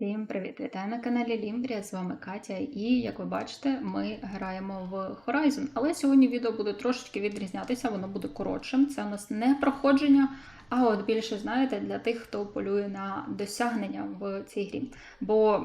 Всім привіт! Вітаю на каналі Лімбрія. З вами Катя. І як ви бачите, ми граємо в Horizon. Але сьогодні відео буде трошечки відрізнятися, воно буде коротшим. Це у нас не проходження, а от більше, знаєте, для тих, хто полює на досягнення в цій грі. Бо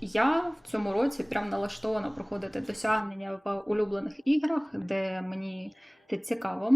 я в цьому році прям налаштована проходити досягнення в улюблених іграх, де мені це цікаво.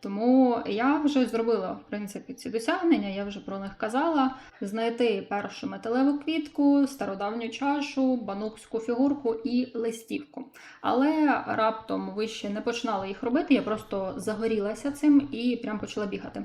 Тому я вже зробила в принципі ці досягнення, я вже про них казала. Знайти першу металеву квітку, стародавню чашу, банукську фігурку і листівку. Але раптом ви ще не починали їх робити, я просто загорілася цим і прям почала бігати.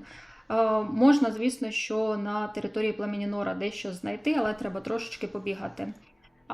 Е, можна, звісно, що на території племені Нора дещо знайти, але треба трошечки побігати.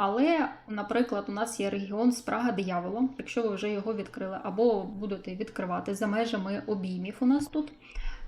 Але, наприклад, у нас є регіон Спрага диявола, якщо ви вже його відкрили, або будете відкривати за межами обіймів у нас тут,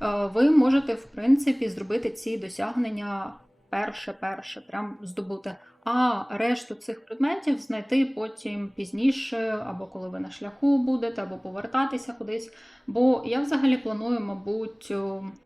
е, ви можете, в принципі, зробити ці досягнення перше-перше, прям здобути. А решту цих предметів знайти потім пізніше, або коли ви на шляху будете, або повертатися кудись. Бо я взагалі планую, мабуть,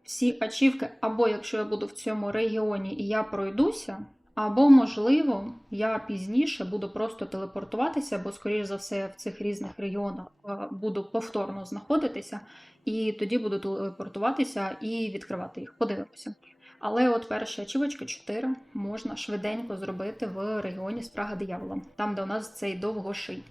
всі ачівки, або якщо я буду в цьому регіоні і я пройдуся. Або, можливо, я пізніше буду просто телепортуватися, бо, скоріш за все, в цих різних регіонах е, буду повторно знаходитися, і тоді буду телепортуватися і відкривати їх. Подивимося. Але от перша ачівочка 4 можна швиденько зробити в регіоні Спрага диявола, там, де у нас цей довгоший.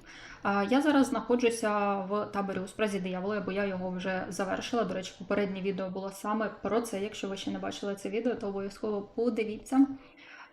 Я зараз знаходжуся в таборі у спразі диявола, бо я його вже завершила. До речі, попереднє відео було саме про це. Якщо ви ще не бачили це відео, то обов'язково подивіться.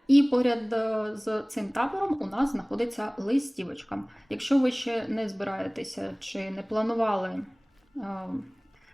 І поряд е, з цим табором у нас знаходиться листівочка. Якщо ви ще не збираєтеся чи не планували е,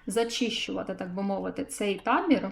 зачищувати, так би мовити, цей табір,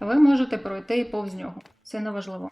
ви можете пройти повз нього. Це не важливо.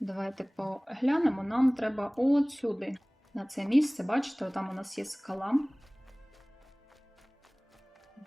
Давайте поглянемо. Нам треба от сюди, на це місце. Бачите, там у нас є скала.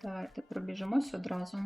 Давайте пробіжимось одразу.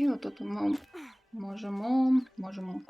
І отут ми можемо, можемо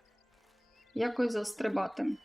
якось застрибати.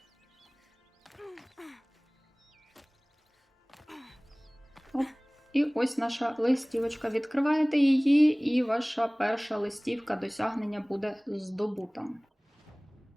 Оп. І ось наша листівочка. Відкриваєте її, і ваша перша листівка досягнення буде здобута.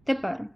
Тепер,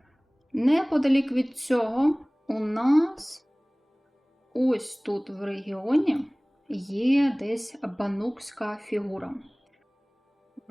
неподалік від цього, у нас ось тут в регіоні є десь банукська фігура.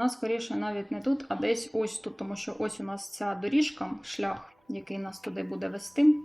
Вона, скоріше, навіть не тут, а десь ось тут, тому що ось у нас ця доріжка, шлях, який нас туди буде вести.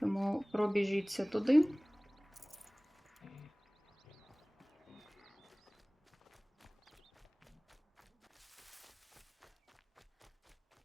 Тому пробіжіться туди.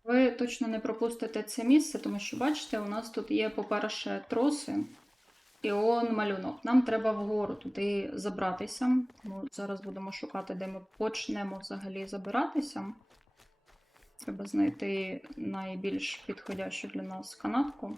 Ви точно не пропустите це місце, тому що, бачите, у нас тут є, по-перше, троси. І он малюнок. Нам треба вгору туди забратися. Ми зараз будемо шукати, де ми почнемо взагалі забиратися. Треба знайти найбільш підходящу для нас канатку,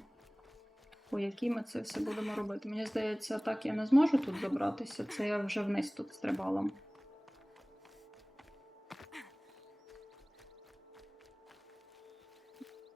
по якій ми це все будемо робити. Мені здається, так я не зможу тут забратися. Це я вже вниз тут стрибала.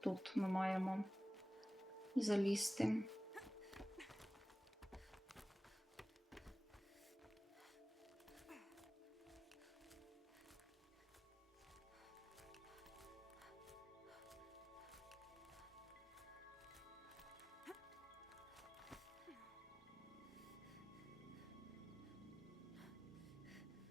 Тут ми маємо залізти.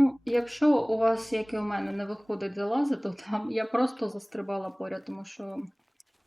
Ну, якщо у вас, як і у мене, не виходить залазити, то там я просто застрибала поряд, тому що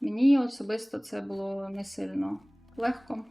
мені особисто це було не сильно легко.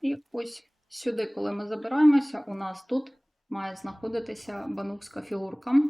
І ось сюди, коли ми забираємося, у нас тут має знаходитися банукська фігурка.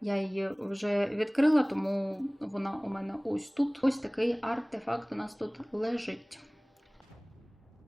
Я її вже відкрила, тому вона у мене ось тут. Ось такий артефакт у нас тут лежить.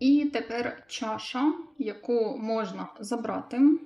І тепер чаша, яку можна забрати.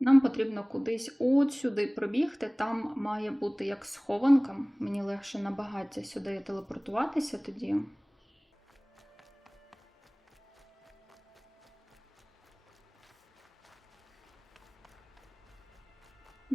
Нам потрібно кудись от сюди пробігти. Там має бути як схованка. Мені легше на багаття сюди телепортуватися тоді.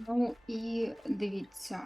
Ну і дивіться.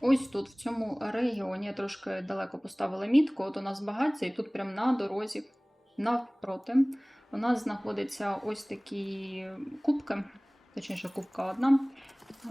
Ось тут, в цьому регіоні, я трошки далеко поставила мітку. От у нас багаття, і тут прямо на дорозі навпроти. У нас знаходяться ось такі кубки, точніше, кубка одна. Е,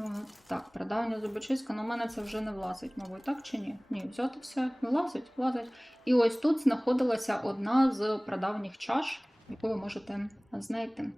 Так, прадавня зубочистка, на мене це вже не влазить, мабуть, так чи ні? Ні, взяти все влазить, влазить. І ось тут знаходилася одна з прадавніх чаш, яку ви можете знайти.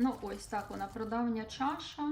Ну, ось так вона прадавня чаша,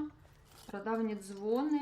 прадавні дзвони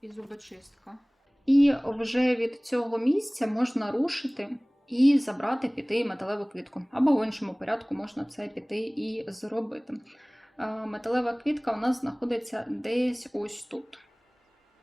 і зубочистка. І вже від цього місця можна рушити і забрати піти металеву квітку. Або в іншому порядку можна це піти і зробити. Е, Металева квітка у нас знаходиться десь ось тут.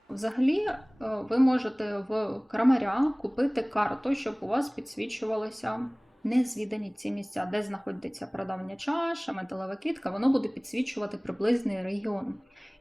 Взагалі, е, ви можете в крамаря купити карту, щоб у вас підсвічувалися незвідані ці місця, де знаходиться прадавня чаша, металева квітка, воно буде підсвічувати приблизний регіон.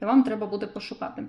І вам треба буде пошукати.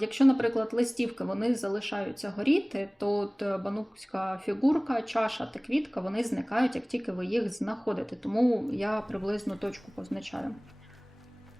Якщо, наприклад, листівки вони залишаються горіти, то е, банукська фігурка, чаша та квітка вони зникають, як тільки ви їх знаходите. Тому я приблизну точку позначаю.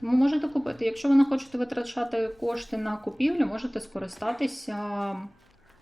Тому можете купити. Якщо ви не хочете витрачати кошти на купівлю, можете скористатися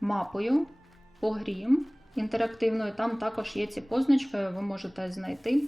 мапою по грі інтерактивною. Там також є ці позначки, ви можете знайти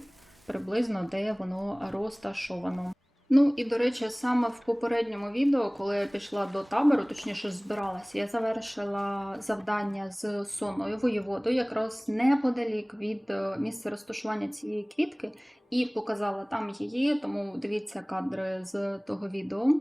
приблизно, де воно розташовано. Ну і до речі, саме в попередньому відео, коли я пішла до табору, точніше збиралася, я завершила завдання з сонною воєводою, якраз неподалік від е, місця розташування цієї квітки, і показала там її, тому дивіться кадри з того відео.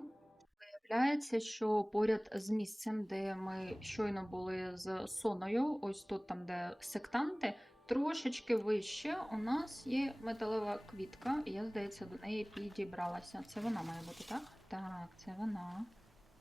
Виявляється, що поряд з місцем, де ми щойно були з соною, ось тут там, де сектанти, трошечки вище у нас є металева квітка, і я, здається, до неї підібралася. Це вона має бути, так? Так, це вона.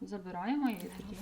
Забираємо її тоді.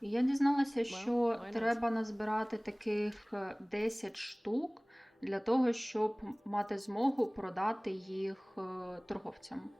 І я дізналася, що треба назбирати таких е, 10 штук для того, щоб мати змогу продати їх е, торговцям.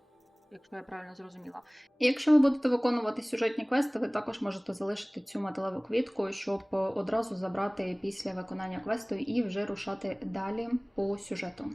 Якщо я правильно зрозуміла. І якщо ви будете виконувати сюжетні квести, ви також можете залишити цю металеву квітку, щоб одразу забрати після виконання квесту і вже рушати далі по сюжету.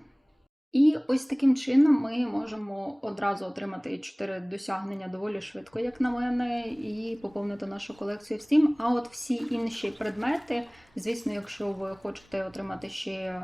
І ось таким чином ми можемо одразу отримати 4 досягнення доволі швидко, як на мене, і поповнити нашу колекцію в Steam. А от всі інші предмети, звісно, якщо ви хочете отримати ще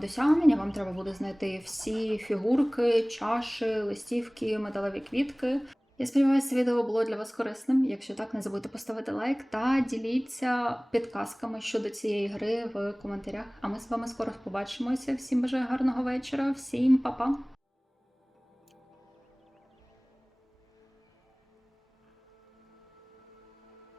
досягнення, вам треба буде знайти всі фігурки, чаші, листівки, металеві квітки. Я сподіваюся, відео було для вас корисним. Якщо так, не забудьте поставити лайк та діліться підказками щодо цієї гри в коментарях. А ми з вами скоро побачимося. Всім бажаю гарного вечора, всім па-па!